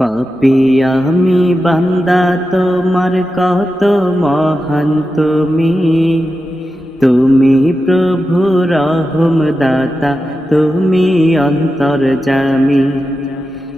পাপি আমি বান্দা, তোমার কত মহান তুমি। তুমি প্রভু রহম দাতা তুমি অন্তর জামি।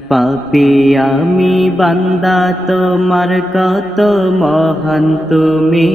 পাপি আমি বান্দা, তোমার কত মহান তুমি।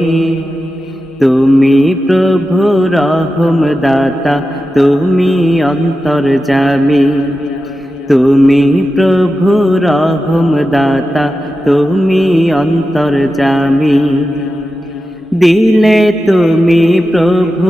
তুমি প্রভু রহম দাতা তুমি অন্তর জামি। তুমি প্রভু রহম দাতা তুমি অন্তর জামি দিলে তুমি প্রভু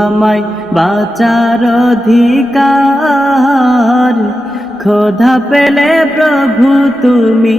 আমায় বাঁচার অধিকার। খোদা পেলে প্রভু তুমি,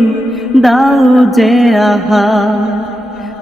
দাও যে আহা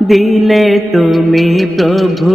দিলে তুমি প্রভু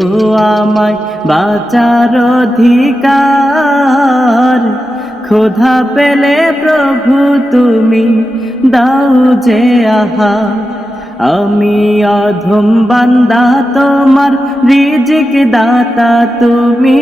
আমায় বাঁচার অধিকার। ক্ষুধা পেলে প্রভু তুমি, দাও যে আহা। আমি অধম বান্দা, তোমার রিজিক দাতা তুমি।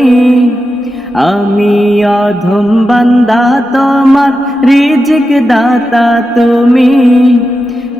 আমি অধম বান্দা, তোমার রিজিক দাতা তুমি।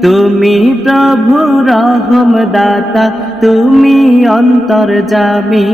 তুমি প্রভু রহম দাতা তুমি অন্তর জামি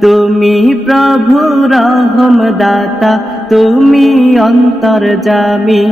তুমি প্রভু রহম দাতা তুমি অন্তর জামি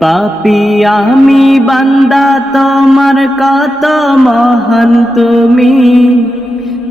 পাপি আমি বান্দা, তোমার কত মহান তুমি।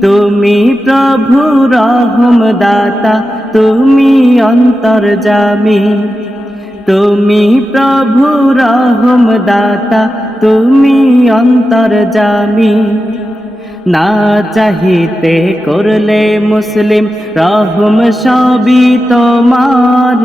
তুমি প্রভু রহম দাতা তুমি অন্তর জামি তুমি প্রভু রহম দাতা তুমি অন্তর জামি না চাহিতে করলে মুসলিম রহম সবই তোমার।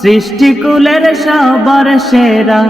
সৃষ্টিকুলের সবার সেরা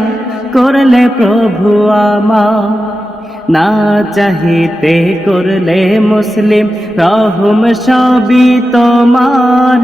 করলে প্রভু আমার। না চাহিতে করলে মুসলিম রহম সবই তোমার।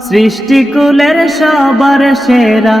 সৃষ্টিকুলের সবার সেরা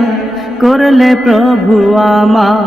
করলে প্রভু আমার।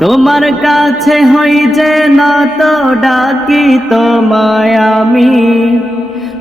তোমার কাছে হই যে নত ডাকি তোমায় আমি।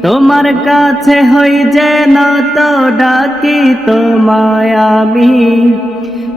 তোমার কাছে হই যে নত ডাকি তোমায় আমি।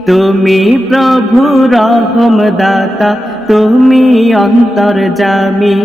তুমি প্রভু রহম দাতা তুমি অন্তর জামি।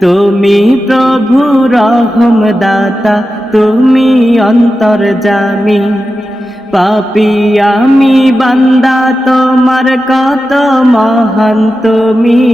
তুমি প্রভু রহম দাতা তুমি অন্তর জামি। পাপি আমি বান্দা, তোমার কত মহান তুমি।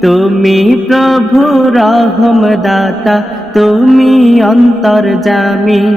তুমি প্রভু রহম দাতা তুমি অন্তর জামি।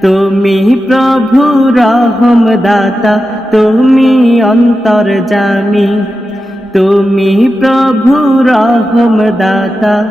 তুমি প্রভু রহম দাতা তুমি অন্তর জামি। তুমি প্রভু রহম দাতা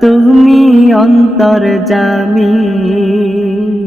তুমি অন্তর জামি।